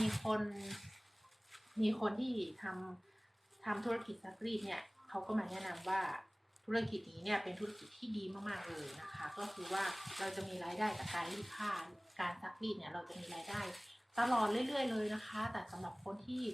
มีคนมีคนที่ทำทำธุรกิจซักรีดเนี่ยเขาก็มาแนะนำว่าธุรกิจนี้เนี่ยเป็นธุรกิจที่ดีมากๆเลยนะคะ ก็คือว่าเราจะมีรายได้จากการรีดผ้าการซักรีดเนี่ยเราจะมีรายได้ตลอดเรื่อย ๆ เลยนะคะ แต่สำหรับคนที่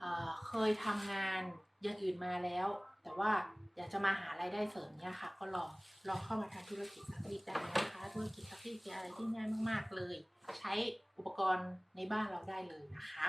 เเคยทำงานอย่างอื่นมาแล้ว แต่ว่าอยากจะมาหารายได้เสริมเนี่ยค่ะ ก็ลองลองเข้ามาทำธุรกิจซักรีดได้นะคะ ธุรกิจซักรีดเป็นอะไรที่ง่ายมาก ๆ เลย ใช้อุปกรณ์ในบ้านเราได้เลยนะคะ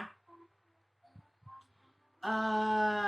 เอ่อ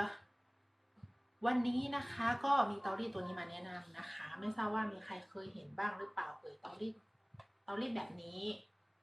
วันนี้นะคะก็มีเตารีดตัวนี้มาแนะนำนะคะ ไม่ทราบว่ามีใครเคยเห็นบ้างหรือเปล่าเอ่ยเตารีดเตารีดแบบนี้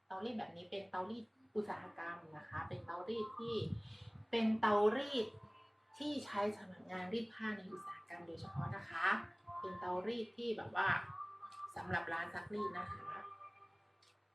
เตารีดแบบนี้เป็นเตารีดอุตสาหกรรมนะคะ เป็นเตารีดที่เป็นเตารีด ที่ใช้สำหรับงานรีดผ้าในอุตสาหกรรมโดยเฉพาะนะคะ เป็นเตารีดที่แบบว่าสำหรับร้านซักรีดนะคะ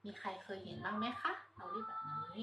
มีใครเคยเห็นบ้างไหมคะเตารีดแบบนี้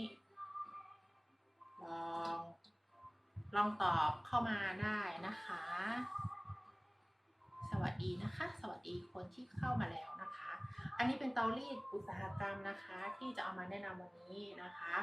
ลองลองตอบเข้ามาได้นะคะ สวัสดีนะคะ สวัสดีคนที่เข้ามาแล้วนะคะ อันนี้เป็นเตารีดอุตสาหกรรมนะคะ ที่จะเอามาแนะนำวันนี้นะคะ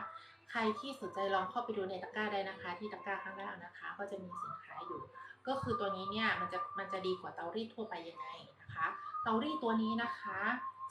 ใครที่สนใจลองเข้าไปดูในตะกร้าได้นะคะ ที่ตะกร้าข้างล่างนะคะ ก็จะมีสินค้าอยู่ ก็คือตัวนี้เนี่ยมันจะมันจะดีกว่าเตารีดทั่วไปยังไงนะคะ เตารีดตัวนี้นะคะ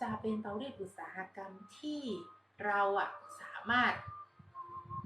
จะเป็นเตารีดอุตสาหกรรมที่เราอะสามารถ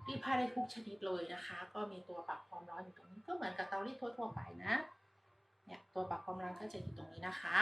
รีดผ้าได้ทุกชนิดเลยนะคะ ก็มีตัวปรับความร้อนอยู่ตรงนี้ก็เหมือนกับเตารีดทั่วๆไปนะเนี่ยตัวปรับความร้อนก็จะอยู่ตรงนี้นะคะ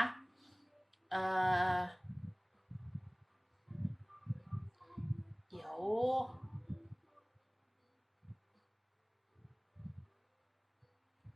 เอ่อ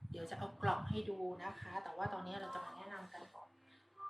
เดี๋ยวเดี๋ยวจะเอากล่องให้ดูนะคะ แต่ว่าตอนนี้เราจะมาแนะนำกันก่อน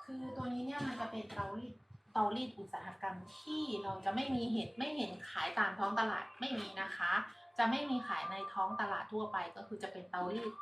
คือตัวนี้เนี่ยมันจะเป็นเตารีดเตารีดอุตสาหกรรมที่เราจะไม่มีเห็นไม่เห็นขายตามท้องตลาดไม่มีนะคะ จะไม่มีขายในท้องตลาดทั่วไปก็คือจะเป็นเตารีด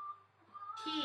ที่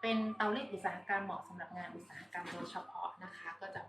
เป็นเตารีดอุตสาหกรรมเหมาะสำหรับงานอุตสาหกรรมโดยเฉพาะนะคะ ก็จะ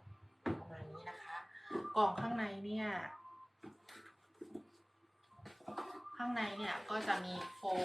ประมาณนี้นะคะ กล่องข้างในเนี่ย ข้างในเนี่ยก็จะมีโฟม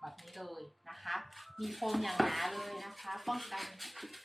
แบบนี้เลยนะคะ มีโฟมอย่างหนาเลยนะคะ ป้องกัน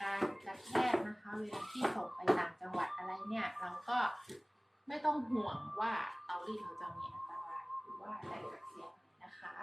การกระแทกนะคะเวลาที่ส่งไปต่างจังหวัดอะไรเนี่ย เราก็ไม่ต้องห่วงว่าเตารีดเราจะมีอันตรายหรือว่าอะไรกับเสียหายนะคะ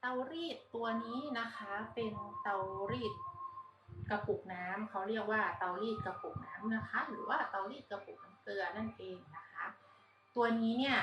เตารีดตัวนี้นะคะเป็นเตารีดกระปุกน้ำเขาเรียกว่าเตารีดกระปุกน้ำนะคะ หรือว่าเตารีดกระปุกน้ำเกลือนั่นเองนะคะ ตัวนี้เนี่ย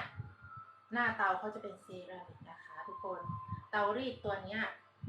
หน้าเตาเขาจะเป็นเซรามิกนะคะทุกคน เตารีดตัวนี้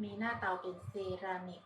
มีหน้าเตาเป็นเซรามิก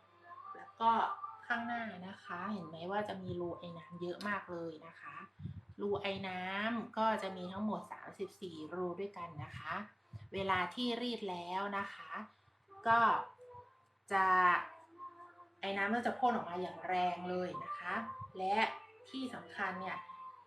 แล้วก็ข้างหน้านะคะ เห็นไหมว่าจะมีรูไอ้น้ำเยอะมากเลยนะคะ รูไอ้น้ำก็จะมีทั้งหมด 34 รูด้วยกันนะคะ เวลาที่รีดแล้วนะคะ ก็จะไอ้น้ำก็จะพ่นออกมาอย่างแรงเลยนะคะ และที่สำคัญเนี่ย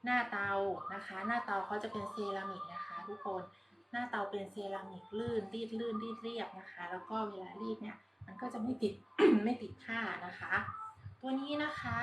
หน้าเตานะคะ หน้าเตาเขาจะเป็นเซรามิกนะคะ ทุกคน หน้าเตาเป็นเซรามิกลื่นรีดลื่นรีดเรียบนะคะ แล้วก็เวลารีดเนี่ยมันก็จะไม่ติดไม่ติดผ้านะคะ ตัวนี้นะคะ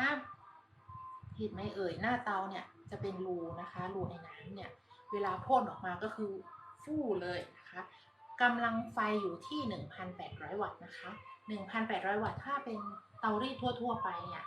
เห็นไหมเอ่ยหน้าเตาเนี่ยจะเป็นรูนะคะรูไอ้น้ำเนี่ยเวลาพ่นออกมาก็คือฟู่เลยนะคะกำลังไฟอยู่ที่ 1,800 วัตต์นะคะ 1,800 วัตต์ถ้าเป็นเตารีดทั่ว ๆ ไปเนี่ย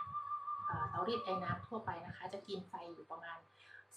เอ่อเตารีดไอ้น้ำทั่วไปนะคะ จะกินไฟอยู่ประมาณ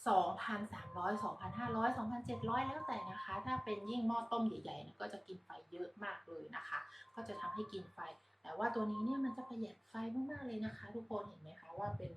2,300 2,500 2,700 แล้วแต่นะคะ ถ้าเป็นยิ่งหม้อต้มใหญ่ๆก็จะกินไฟเยอะมากเลยนะคะ ก็จะทำให้กินไฟ แต่ว่าตัวนี้เนี่ยมันจะประหยัดไฟมากๆเลยนะคะ ทุกคนเห็นไหมคะว่าเป็น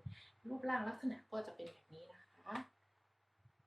รูปร่างลักษณะก็จะเป็นแบบนี้นะคะ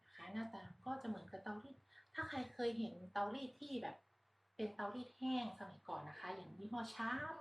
นะคะหน้าตาก็จะเหมือนกับเตารีดถ้าใครเคยเห็นเตารีดที่แบบเป็นเตารีดแห้งสมัยก่อนนะคะ อย่างยี่ห้อชาร์ป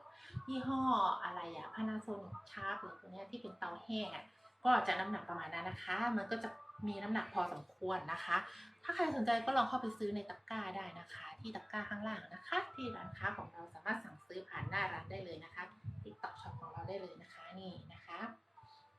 ยี่ห้ออะไรอะพานาโซนิกชาร์ปหรือตัวเนี้ยที่เป็นเตาแห้งอะ ก็จะน้ำหนักประมาณนั้นนะคะ มันก็จะมีน้ำหนักพอสมควรนะคะ ถ้าใครสนใจก็ลองเข้าไปซื้อในตะกร้าได้นะคะ ที่ตะกร้าข้างล่างนะคะ ที่ร้านค้าของเราสามารถสั่งซื้อผ่านหน้าร้านได้เลยนะคะติ๊กต็อกช็อปของเราได้เลยนะคะนี่นะคะ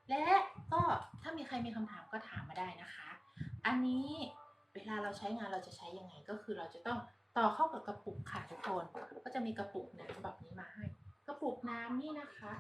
และก็ถ้ามีใครมีคำถามก็ถามมาได้นะคะ อันนี้เวลาเราใช้งานเราจะใช้ยังไงก็คือเราจะต้องต่อเข้ากับกระปุกค่ะทุกคนก็จะมีกระปุกน้ำแบบนี้มาให้ กระปุกน้ำนี่นะคะ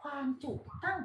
ความจุตั้ง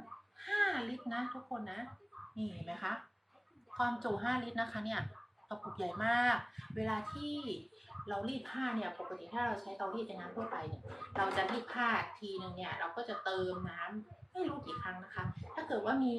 5 ลิตรนะทุกคนนะ นี่เห็นไหมคะ ความจุ 5 ลิตรนะคะเนี่ยกระปุกใหญ่มาก เวลาที่เรารีดผ้าเนี่ย ปกติถ้าเราใช้เตารีดในน้ำทั่วไปเนี่ย เราจะรีดผ้าทีหนึ่งเนี่ย เราก็จะเติมน้ำไม่รู้กี่ครั้งนะคะ ถ้าเกิดว่ามี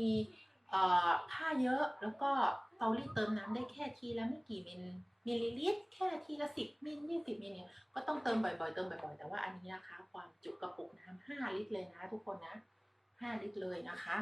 ผ้าเยอะแล้วก็เตารีดเติมน้ำได้แค่ทีละไม่กี่มิลมิลลิลิตรแค่ทีละสิบมิลยี่สิบมิลเนี่ยก็ต้องเติมบ่อยๆ เติมบ่อยๆ แต่ว่าอันนี้นะคะ ความจุกระปุกน้ำห้าลิตรเลยนะทุกคนนะ ห้าลิตรเลยนะคะ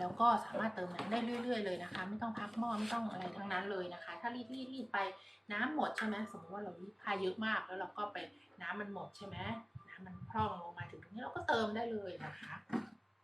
แล้วก็สามารถเติมน้ำได้เรื่อย ๆ เลยนะคะ ไม่ต้องพักหม้อไม่ต้องอะไรทั้งนั้นเลยนะคะ ถ้ารีดรีดรีดไปน้ำหมดใช่ไหมสมมติว่าเรารีดผ้าเยอะมาก แล้วเราก็ไปน้ำมันหมดใช่ไหมน้ำมันพร่องลงมาถึงตรงนี้เราก็เติมได้เลยนะคะ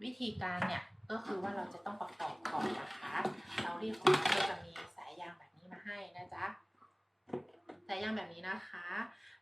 วิธีการเนี่ยก็คือว่าเราจะต้องประกอบก่อนนะคะ เราเรียกของเราก็จะมีสายยางแบบนี้มาให้นะจ๊ะสายยางแบบนี้นะคะ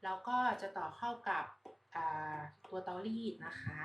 เราก็จะต่อเข้ากับตัวเตารีดนะคะ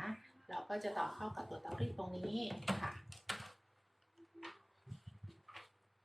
เราก็จะต่อเข้ากับตัวเตารีดตรงนี้ค่ะ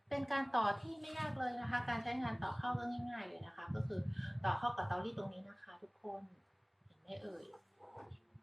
เป็นการต่อที่ไม่ยากเลยนะคะ การใช้งานต่อเข้าก็ง่ายๆเลยนะคะ ก็คือต่อเข้ากับเตารีดตรงนี้นะคะ ทุกคนเห็นไหมเอ่ย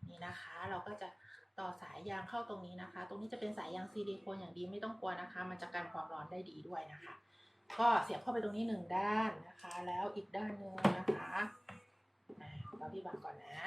นี่นะคะ เราก็จะต่อสายยางเข้าตรงนี้นะคะ ตรงนี้จะเป็นสายยางซิลิโคนอย่างดีไม่ต้องกลัวนะคะ มันจะกันความร้อนได้ดีด้วยนะคะ ก็เสียบเข้าไปตรงนี้หนึ่งด้านนะคะ แล้วอีกด้านหนึ่งนะคะเราที่บังก่อนนะ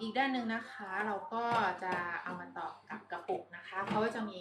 อีกด้านหนึ่งนะคะเราก็จะเอามาต่อกับกระปุกนะคะเขาก็จะมี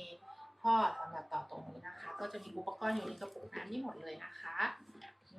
ท่อสำหรับต่อตรงนี้นะคะ ก็จะมีอุปกรณ์อยู่ในกระปุกน้ำนี่หมดเลยนะคะ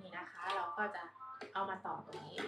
นี่นะคะเราก็จะเอามาต่อตรงนี้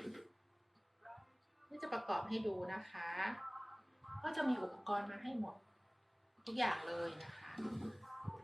นี่จะประกอบให้ดูนะคะ ก็จะมีอุปกรณ์มาให้หมดทุกอย่างเลยนะคะ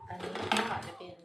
อันนี้ก็จะเป็น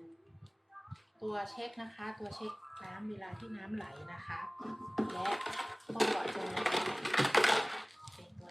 ตัวเช็คนะคะ ตัวเช็คน้ำเวลาที่น้ำไหลนะคะ และก็จะมีเป็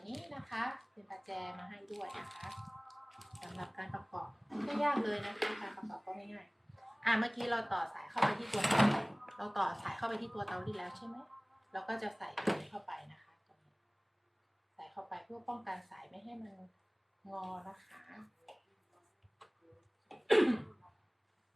นี้นะคะเป็นประแจมาให้ด้วยนะคะสำหรับการประกอบไม่ยากเลยนะคะการประกอบก็ง่ายๆอะเมื่อกี้เราต่อสายเข้าไปที่ตัวเตาเราต่อสายเข้าไปที่ตัวเตารีดแล้วใช่ไหมเราก็จะใส่ตัวนี้เข้าไปนะคะตรงนี้ใส่เข้าไปเพื่อป้องกันสายไม่ให้มันงอนะคะ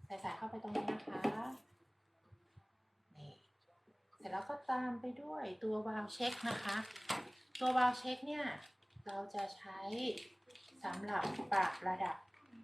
ใส่สายเข้าไปตรงนี้นะคะนี่เสร็จแล้วก็ตามไปด้วยตัววาล์วเช็คนะคะ ตัววาล์วเช็คเนี่ย เราจะใช้สำหรับปรับระดับ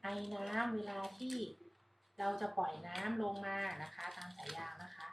ไอน้ำเวลาที่เราจะปล่อยน้ำลงมานะคะ ตามสายยางนะคะ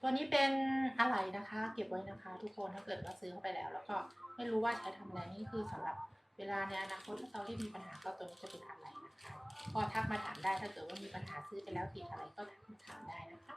ตัวนี้เป็นอะไรนะคะ เก็บไว้นะคะ ทุกคนถ้าเกิดว่าซื้อเข้าไปแล้ว แล้วก็ไม่รู้ว่าใช้ทำอะไรนี่คือสำหรับเวลาในอนาคตถ้าเราที่มีปัญหาก็ตัวนี้จะเป็นอะไรนะคะก็ทักมาถามได้ถ้าเกิดว่ามีปัญหาซื้อไปแล้วติดอะไรก็ทักมาถามได้นะคะ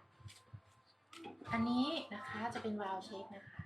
อันนี้นะคะจะเป็นวาล์วเช็คนะคะ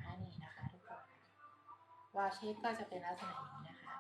วาล์วเช็คก็จะเป็นลักษณะอย่างนี้นะคะ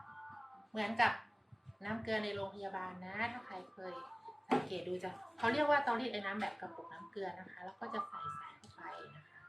เหมือนกับน้ำเกลือในโรงพยาบาลนะ ถ้าใครเคยสังเกตดูจะเขาเรียกว่าเตารีดไอ้น้ำแบบกระปุกน้ำเกลือนะคะ แล้วก็จะใส่สายเข้าไปนะคะ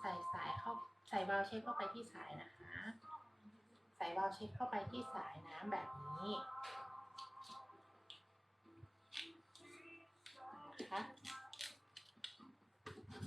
ใส่สายเข้าใส่วาล์วเช็คเข้าไปที่สายนะคะ ใส่วาล์วเช็คเข้าไปที่สายน้ำแบบนี้นะคะ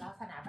ลักษณะแบบนี้นะคะนี่นะคะ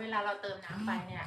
เวลาเราเติมน้ำไปเนี่ย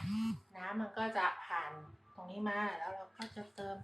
น้ำมันก็จะผ่านตรงนี้มาแล้วเราก็จะเติม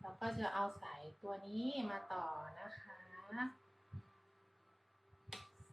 เราก็จะเอาสายตัวนี้มาต่อนะคะ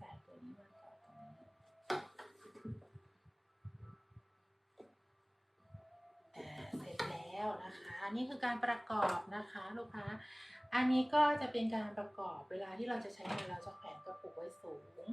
สายตัวนี้มาต่อตรงนี้เสร็จแล้วนะคะ นี่คือการประกอบนะคะลูกค้า อันนี้ก็จะเป็นการประกอบเวลาที่เราจะใช้งานเราจะแขวนกระปุกไว้สูง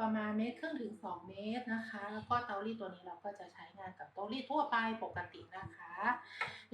ประมาณเมตรครึ่งถึง 2 เมตรนะคะ แล้วก็เตารีดตัวนี้เราก็จะใช้งานกับเตารีดทั่วไปปกตินะคะ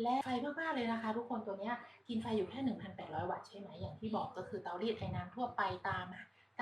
และไฟมากๆเลยนะคะ ทุกคนตัวนี้กินไฟอยู่แค่ 1,800 วัตต์ใช่ไหมอย่างที่บอกก็คือเตารีดไอ้น้ำทั่วไปตาม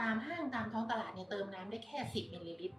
ตามห้างตามท้องตลาดเนี่ยเติมน้ำได้แค่ 10มิลลิลิตร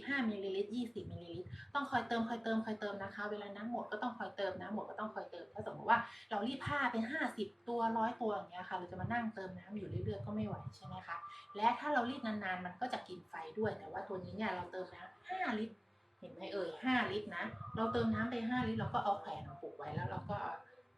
15มิลลิลิตร20มิลลิลิตรต้องคอยเติมคอยเติมคอยเติมนะคะ เวลาน้ำหมดก็ต้องคอยเติมน้ำหมดก็ต้องคอยเติมถ้าสมมติว่าเรารีดผ้าเป็น 50 ตัวร้อยตัวอย่างเงี้ยค่ะ เราจะมานั่งเติมน้ำอยู่เรื่อยๆก็ไม่ไหวใช่ไหมคะและถ้าเรารีดนานๆ มันก็จะกินไฟด้วยแต่ว่าตัวนี้เนี่ยเราเติมน้ำ5ลิตรเห็นไหมเอ่ย5ลิตรนะเราเติมน้ำไป 5 ลิตรเราก็เอาแขวนเอาปลูกไว้แล้วเราก็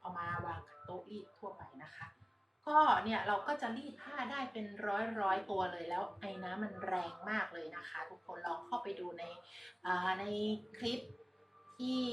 เอามาวางกับโต๊ะรีดทั่วไปนะคะ ก็เนี่ยเราก็จะรีดผ้าได้เป็นร้อยร้อยตัวเลยแล้วไอ้น้ำมันแรงมากเลยนะคะ ทุกคนลองเข้าไปดูในในคลิปที่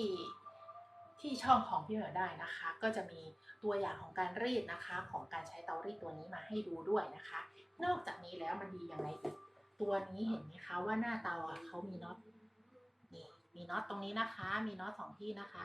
ที่ช่องของพี่เหมียวได้นะคะ ก็จะมีตัวอย่างของการรีดนะคะ ของการใช้เตารีดตัวนี้มาให้ดูด้วยนะคะ นอกจากนี้แล้วมันดีอย่างไรอีกตัวนี้เห็นไหมคะว่าหน้าเตาอะเขามีน็อตนี่มีน็อตตรงนี้นะคะ มีน็อตสองที่นะคะ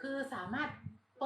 คือสามารถ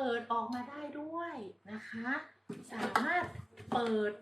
เปิดออกมาได้ด้วยนะคะ สามารถเปิด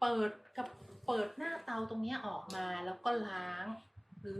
เปิดกับเปิดหน้าเตาตรงนี้ออกมาแล้วก็ล้าง หรือ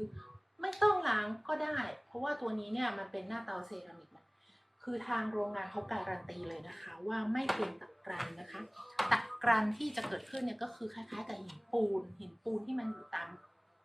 ไม่ต้องล้างก็ได้ เพราะว่าตัวนี้เนี่ยมันเป็นหน้าเตาเซรามิกคือทางโรงงานเขาการันตีเลยนะคะ ว่าไม่เป็นตะกรันนะคะ ตะกรันที่จะเกิดขึ้นเนี่ยก็คือคล้ายๆกับหินปูน หินปูนที่มันอยู่ตาม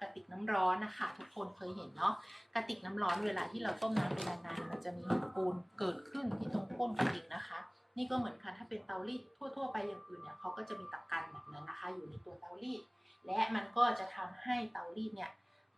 กระติกน้ำร้อนนะคะ ทุกคนเคยเห็นเนาะกระติกน้ำร้อนเวลาที่เราต้มน้ำไปนานๆมันจะมีปูนเกิดขึ้นที่ตรงก้นกระติกนะคะ นี่ก็เหมือนกันถ้าเป็นเตารีดทั่ว ๆ ไปอย่างอื่นเนี่ยเขาก็จะมีตะกันแบบนั้นนะคะ อยู่ในตัวเตารีดและมันก็จะทำให้เตารีดเนี่ย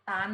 ตัน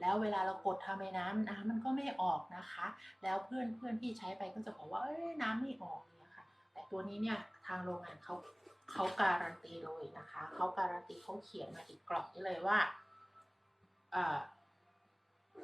แล้วเวลาเรากดทำในน้ำน้ำมันก็ไม่ออกนะคะ แล้วเพื่อนเพื่อนที่ใช้ไปก็จะบอกว่าเอ้ยน้ำไม่ออกเนี่ยค่ะ แต่ตัวนี้เนี่ยทางโรงงานเขาเขาการันตีเลยนะคะ เขาการันตีเขาเขียนมาอีกกล่องนี้เลยว่า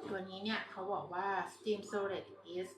ตัวนี้เนี่ยเขาบอกว่า steam storage is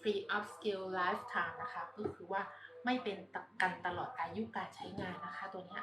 free of skill lifetime นะคะก็คือว่าไม่เป็นตะกันตลอดอายุการใช้งานนะคะ ตัวนี้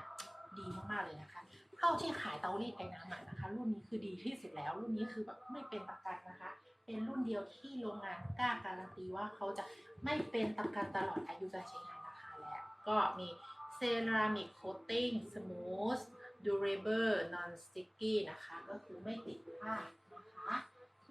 ดีมาก ๆ เลยนะคะ เท่าที่ขายเตารีดไอ้น้ำอะนะคะ รุ่นนี้คือดีที่สุดแล้ว รุ่นนี้คือแบบไม่เป็นตะกันนะคะ เป็นรุ่นเดียวที่โรงงานกล้าการันตีว่าเขาจะไม่เป็นตะกันตลอดอายุการใช้งานนะคะและก็มีเซรามิกโคตติ้งสมูท ดูเรเบิลนอนสติกกี้นะคะ ก็คือไม่ติดผ้านะคะ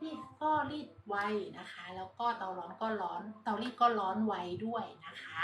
รีดก็รีดไวนะคะ แล้วก็เตาร้อนก็ร้อน เตารีดก็ร้อนไวด้วยนะคะ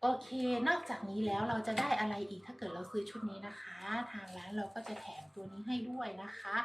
โอเค นอกจากนี้แล้วเราจะได้อะไรอีกถ้าเกิดเราซื้อชุดนี้นะคะ ทางร้านเราก็จะแถมตัวนี้ให้ด้วยนะคะ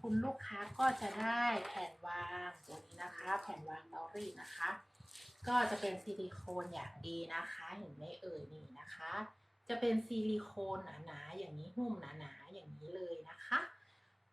คุณลูกค้าก็จะได้แผ่นวางตัวนี้นะคะ แผ่นวางเตารีดนะคะ ก็จะเป็นซิลิโคนอย่างดีนะคะ เห็นไหมเอ่ยนี่นะคะ จะเป็นซิลิโคนหนาๆอย่างนี้หุ้มหนาๆอย่างนี้เลยนะคะ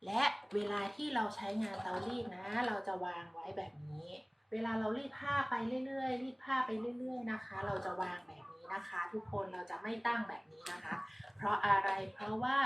และเวลาที่เราใช้งานเตารีดนะ เราจะวางไว้แบบนี้ เวลาเรารีดผ้าไปเรื่อยๆรีดผ้าไปเรื่อย ๆนะคะ เราจะวางแบบนี้นะคะ ทุกคนเราจะไม่ตั้งแบบนี้นะคะ เพราะอะไรเพราะว่า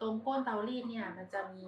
ตรงก้นเตารีดเนี่ยมันจะมี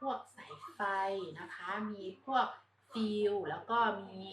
พวกสายไฟนะคะ มีพวกฟิลแล้วก็มี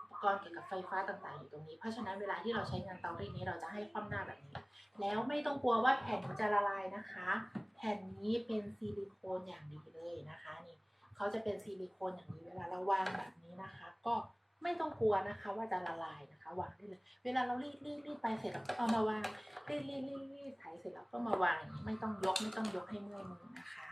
อุปกรณ์เกี่ยวกับไฟฟ้าต่างๆอยู่ตรงนี้ เพราะฉะนั้นเวลาที่เราใช้งานเตารีดนี้เราจะให้คว่ำหน้าแบบนี้ แล้วไม่ต้องกลัวว่าแผ่นจะละลายนะคะ แผ่นนี้เป็นซิลิโคนอย่างดีเลยนะคะนี่เขาจะเป็นซิลิโคนอย่างนี้เวลาเราวางแบบนี้นะคะ ก็ไม่ต้องกลัวนะคะว่าจะละลายนะคะวางได้เลย เวลาเรารีดรีดรีดไปเสร็จแล้วก็เอามาวางรีดรีดรีดรีดไถเสร็จแล้วก็มาวาง ไม่ต้องยกไม่ต้องยกให้เมื่อยมือนะคะ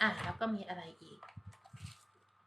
อะแล้วก็มีอะไรอีก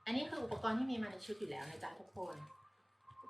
อันนี้คืออุปกรณ์ที่มีมาในชุดอยู่แล้วนะจ๊ะทุกคน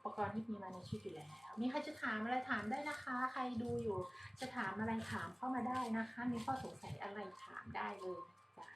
ปกรณ์ที่มีมาในชุดอยู่แล้ว มีใครจะถามอะไรถามได้นะคะ ใครดูอยู่ จะถามอะไรถามเข้ามาได้นะคะ มีข้อสงสัยอะไรถามได้เลยนะจ๊ะ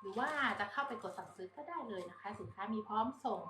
หรือว่าจะเข้าไปกดสั่งซื้อก็ได้เลยนะคะ สินค้ามีพร้อมส่ง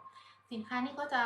สินค้านี่ก็จะ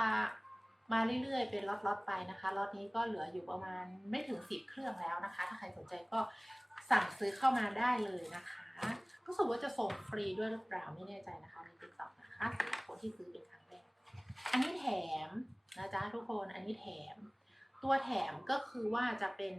มาเรื่อยๆ เป็นล็อตๆไปนะคะล็อตนี้ก็เหลืออยู่ประมาณไม่ถึงสิบเครื่องแล้วนะคะ ถ้าใครสนใจก็สั่งซื้อเข้ามาได้เลยนะคะรู้สึกว่าจะส่งฟรีด้วยหรือเปล่าไม่แน่ใจนะคะในติ๊กต็อกนะคะสำหรับคนที่ซื้อเป็นครั้งแรกอันนี้แถม นะจ๊ะทุกคนอันนี้แถม ตัวแถมก็คือว่าจะเป็น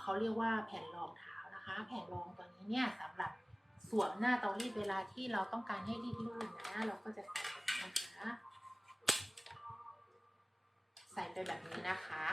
เขาเรียกว่าแผ่นรองเท้านะคะ แผ่นรองตัวนี้เนี่ยสำหรับสวมหน้าเตารีดเวลาที่เราต้องการให้รีดลื่นนะเราก็จะใส่แบบนี้นะคะใส่ไปแบบนี้นะคะ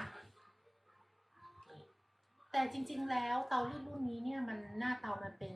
แต่จริงๆแล้วเตารีดรุ่นนี้เนี่ยมันหน้าเตามันเป็น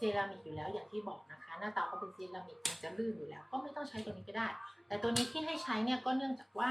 เซรามิกอยู่แล้วอย่างที่บอกนะคะ หน้าเตาเขาเป็นเซรามิกมันจะลื่นอยู่แล้ว ก็ไม่ต้องใช้ตัวนี้ก็ได้ แต่ตัวนี้ที่ให้ใช้เนี่ยก็เนื่องจากว่า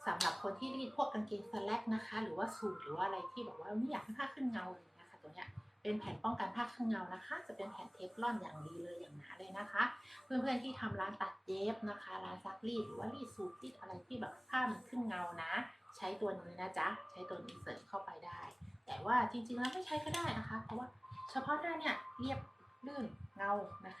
สำหรับคนที่รีดพวกกางเกงสแลกนะคะ หรือว่าสูทหรือว่าอะไรที่แบบว่าไม่อยากให้ผ้าขึ้นเงาอะไรอย่างเงี้ยค่ะตัวเนี้ยเป็นแผ่นป้องกันผ้าขึ้นเงานะคะ จะเป็นแผ่นเทฟลอนอย่างดีเลยอย่างหนาเลยนะคะ เพื่อนๆที่ทำร้านตัดเย็บนะคะ ร้านซักรีดหรือว่ารีดสูทรีดอะไรที่แบบผ้ามันขึ้นเงานะ ใช้ตัวนี้นะจ๊ะใช้ตัวนี้เสริมเข้าไปได้ แต่ว่าจริงๆแล้วไม่ใช้ก็ได้นะคะ เพราะว่าเฉพาะหน้าเนี่ยเรียบ ลื่นเงานะค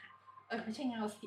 ะ เออไม่ใช่เงาสิ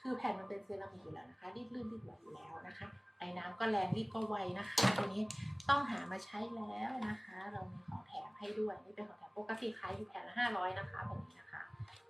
คือแผ่นมันเป็นเซรามิกอยู่แล้วนะคะ รีดลื่นรีดไหวอยู่แล้วนะคะ ไอ้น้ำก็แรงรีดก็ไวนะคะตัวนี้ต้องหามาใช้แล้วนะคะ เรามีของแถมให้ด้วย นี่เป็นของแถมปกติขายอยู่แผ่นละห้าร้อยนะคะแบบนี้นะคะ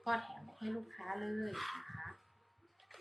ก็แถมไปให้ลูกค้าเลยนะคะ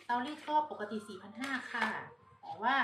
เตารีดก็ปกติ4,500ค่ะ แต่ว่า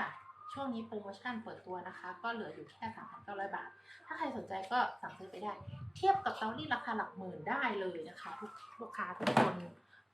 ช่วงนี้โปรโมชั่นเปิดตัวนะคะ ก็เหลืออยู่แค่ 3,900 บาท ถ้าใครสนใจก็สั่งซื้อไปได้ เทียบกับเตารีดราคาหลักหมื่นได้เลยนะคะทุกลูกค้าทุกคน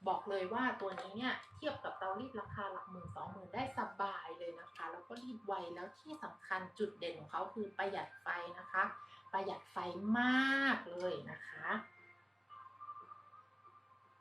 บอกเลยว่าตัวนี้เนี่ยเทียบกับเตารีดราคาหลักหมื่นสองหมื่นได้สบายเลยนะคะ แล้วก็รีดไวแล้วที่สำคัญจุดเด่นของเขาคือประหยัดไฟนะคะ ประหยัดไฟมากเลยนะคะ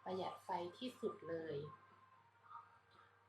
ประหยัดไฟที่สุดเลย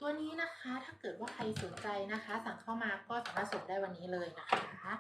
ตัวนี้นะคะถ้าเกิดว่าใครสนใจนะคะ สั่งเข้ามาก็สามารถส่งได้วันนี้เลยนะคะ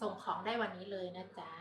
ส่งของได้วันนี้เลยนะจ๊ะ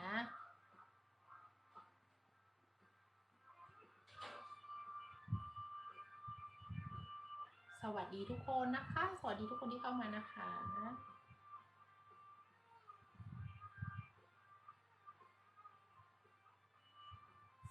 สวัสดีทุกคนนะคะ สวัสดีทุกคนที่เข้ามานะคะ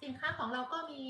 สินค้าของเราก็มี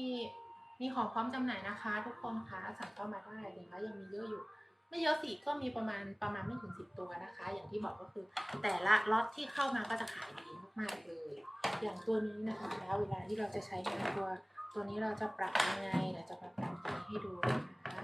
มีของพร้อมจำหน่ายนะคะ ทุกคนคะสั่งเข้ามาได้สินค้ายังมีเยอะอยู่ ไม่เยอะสิก็มีประมาณประมาณไม่ถึงสิบตัวนะคะ อย่างที่บอกก็คือ แต่ละล็อตที่เข้ามาก็จะขายดีมากๆเลย อย่างตัวนี้นะคะ แล้วเวลาที่เราจะใช้งานตัวตัวนี้เราจะปรับยังไงเราจะมาปรับตัวนี้ให้ดูนะคะ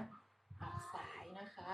ปรับสายนะคะ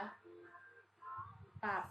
ปรับ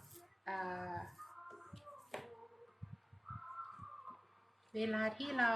เวลาที่เรา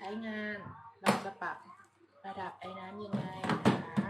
ช้งานเราจะปรับระดับไอ้น้ำยังไงนะคะ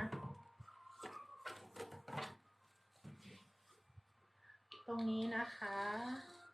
ตรงนี้นะคะ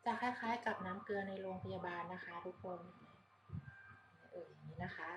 จะคล้าย ๆ กับน้ำเกลือในโรงพยาบาลนะคะ ทุกคนเอออย่างนี้นะคะ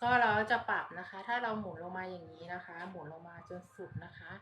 ก็เราจะปรับนะคะ ถ้าเราหมุนลงมาอย่างนี้นะคะ หมุนลงมาจนสุดนะคะ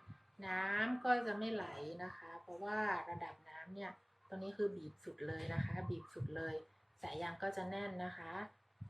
น้ำก็จะไม่ไหลนะคะ เพราะว่าระดับน้ำเนี่ยตรงนี้คือบีบสุดเลยนะคะ บีบสุดเลยสายยางก็จะแน่นนะคะ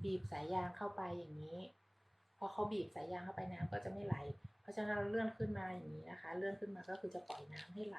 บีบสายยางเข้าไปอย่างนี้ พอเขาบีบสายยางเข้าไปน้ำก็จะไม่ไหล เพราะฉะนั้นเราเลื่อนขึ้นมาอย่างนี้นะคะ เลื่อนขึ้นมาก็คือจะปล่อยน้ำให้ไหล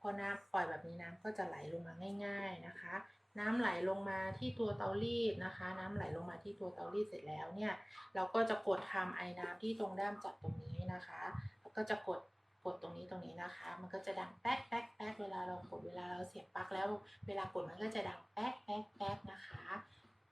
พอน้ำปล่อยแบบนี้น้ำก็จะไหลลงมาง่าย ๆนะคะ น้ำไหลลงมาที่ตัวเตารีดนะคะ น้ำไหลลงมาที่ตัวเตารีดเสร็จแล้วเนี่ย เราก็จะกดทำไอ้น้ำที่ตรงด้ามจับตรงนี้นะคะ แล้วก็จะกดกดตรงนี้ตรงนี้นะคะ มันก็จะดังแป๊กแป๊กแป๊กเวลาเรากดเวลาเราเสียบปลั๊กแล้ว เวลากดมันก็จะดังแป๊กแป๊กแป๊กนะคะ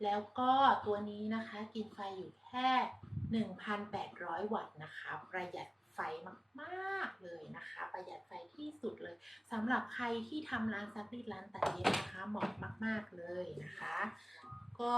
แล้วก็ตัวนี้นะคะกินไฟอยู่แค่ 1,800 วัตต์นะคะ ประหยัดไฟมากๆเลยนะคะ ประหยัดไฟที่สุดเลยสำหรับใครที่ทำร้านซักรีดร้านตัดเย็บนะคะเหมาะมาก ๆเลยนะคะ ก็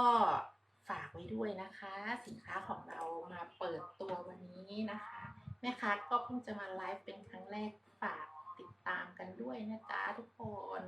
ฝากไว้ด้วยนะคะ สินค้าของเรามาเปิดตัววันนี้นะคะ แม่ค้าก็เพิ่งจะมาไลฟ์เป็นครั้งแรกฝากติดตามกันด้วยนะจ๊ะทุกคน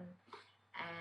อ่า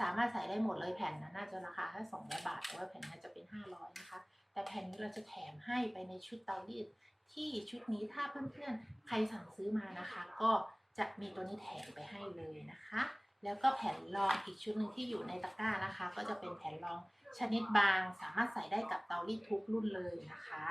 สามารถใส่ได้หมดเลยแผ่นนะน่าจะราคาแค่สองร้อยบาทแต่ว่าแผ่นน่าจะเป็นห้าร้อยนะคะ แต่แผ่นนี้เราจะแถมให้ไปในชุดเตารีดที่ชุดนี้ถ้าเพื่อนๆใครสั่งซื้อมานะคะ ก็จะมีตัวนี้แถมไปให้เลยนะคะ แล้วก็แผ่นรองอีกชุดหนึ่งที่อยู่ในตะกร้านะคะ ก็จะเป็นแผ่นรองชนิดบาง สามารถใส่ได้กับเตารีดทุกรุ่นเลยนะคะ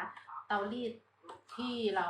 เตารีดที่เรา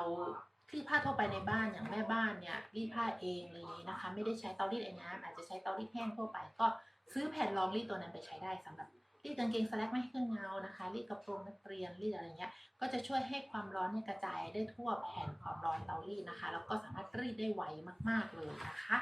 รีดผ้าทั่วไปในบ้านอย่างแม่บ้านเนี่ยรีดผ้าเองอะไรอย่างนี้นะคะ ไม่ได้ใช้เตารีดไอ้น้ำอาจจะใช้เตารีดแห้งทั่วไปก็ ซื้อแผ่นรองรีดตัวนั้นไปใช้ได้สำหรับรีดกางเกงสแลกไม่ให้ขึ้นเงานะคะรีดกระโปรงนักเรียนรีดอะไรเงี้ยก็จะช่วยให้ความร้อนเนี่ยกระจายได้ทั่วแผ่นความร้อนเตารีดนะคะแล้วก็สามารถรีดได้ไวมาก ๆเลยนะคะ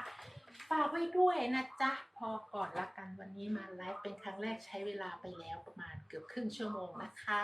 ฝากไว้ด้วยนะจ๊ะพอก่อนละกันวันนี้มาไลฟ์เป็นครั้งแรกใช้เวลาไปแล้วประมาณเกือบครึ่งชั่วโมงนะคะ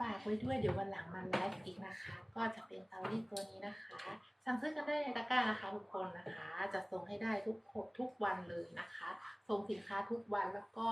ฝากไว้ด้วยเดี๋ยววันหลังมาไลฟ์อีกนะคะ ก็จะเป็นเตารีดตัวนี้นะคะ สั่งซื้อกันได้ในตะกร้านะคะทุกคนนะคะ จะส่งให้ได้ทุกทุกวันเลยนะคะ ส่งสินค้าทุกวันแล้วก็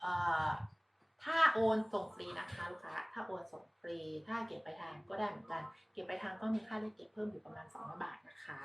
เอ่อถ้าโอนส่งฟรีนะคะลูกค้า ถ้าโอนส่งฟรี ถ้าเก็บไปลายทางก็ได้เหมือนกัน เก็บไปลายทางก็มีค่าเลขเก็บเพิ่มอยู่ประมาณ2บาทนะคะ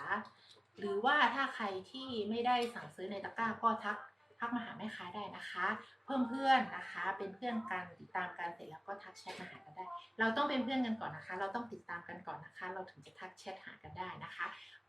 หรือว่าถ้าใครที่ไม่ได้สั่งซื้อในตะกร้าก็ทัก ทักมาหาแม่ค้าได้นะคะ เพิ่มเพื่อนนะคะ เป็นเพื่อนกันติดตามกันเสร็จแล้วก็ทักแชทมาหากันได้ เราต้องเป็นเพื่อนกันก่อนนะคะ เราต้องติดตามกันก่อนนะคะ เราถึงจะทักแชทหากันได้นะคะ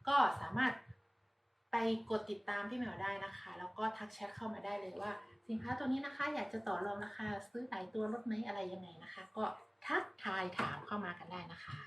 ก็สามารถไปกดติดตามพี่เหมียวได้นะคะ แล้วก็ทักแชทเข้ามาได้เลยว่า สินค้าตัวนี้นะคะ อยากจะต่อรองราคาซื้อหลายตัวลดไหมอะไรยังไงนะคะ ก็ทักทายถามเข้ามากันได้นะคะ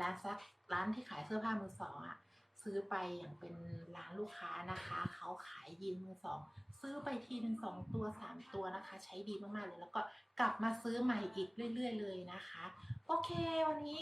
ร้านซักร้านที่ขายเสื้อผ้ามือสองอะ ซื้อไปอย่างเป็นร้านลูกค้านะคะ เขาขายยีนมือสอง ซื้อไปทีหนึ่งสองตัวสามตัวนะคะ ใช้ดีมากๆเลยแล้วก็กลับมาซื้อใหม่อีกเรื่อย ๆ เลยนะคะ โอเควันนี้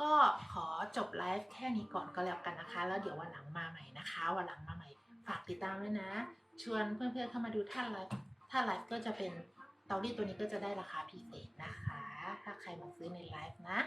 ก็ขอจบไลฟ์แค่นี้ก่อนก็แล้วกันนะคะ แล้วเดี๋ยววันหลังมาใหม่นะคะ วันหลังมาใหม่ ฝากติดตามด้วยนะ ชวนเพื่อนๆเข้ามาดูท่าไลฟ์ถ้าไลฟ์ก็จะเป็นเตารีดตัวนี้ก็จะได้ราคาพิเศษนะคะ ถ้าใครมาซื้อในไลฟ์นะ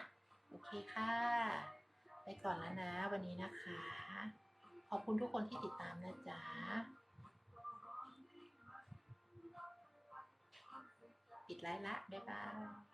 โอเคค่ะ ไปก่อนแล้วนะ วันนี้นะคะ ขอบคุณทุกคนที่ติดตามนะจ๊ะ ปิดไลฟ์ละ บ๊ายบาย